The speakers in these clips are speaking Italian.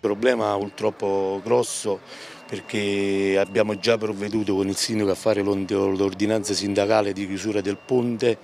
problema purtroppo grosso perché abbiamo già provveduto con il sindaco a fare l'ordinanza sindacale di chiusura del ponte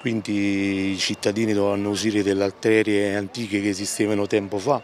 quindi i cittadini dovranno usare delle arterie antiche che esistevano tempo fa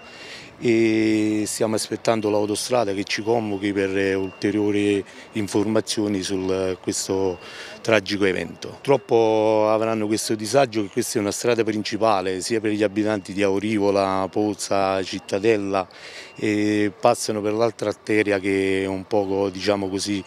e stiamo aspettando l'autostrada che ci convochi per ulteriori informazioni su questo tragico evento. Purtroppo avranno questo disagio che questa è una strada principale sia per gli abitanti di Aurivola, Pozza, Cittadella e passano per l'altra arteria che un poco diciamo così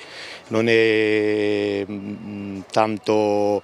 non è mm, tanto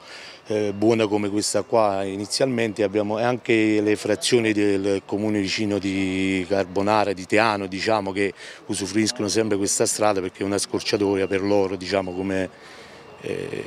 eh, buona come questa qua inizialmente abbiamo anche le frazioni del comune vicino di Carbonara, di Teano diciamo, che usufruiscono sempre questa strada perché è una scorciatoia per loro diciamo, come eh,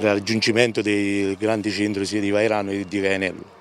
raggiungimento dei grandi centri sia di Vairano che di Caenello.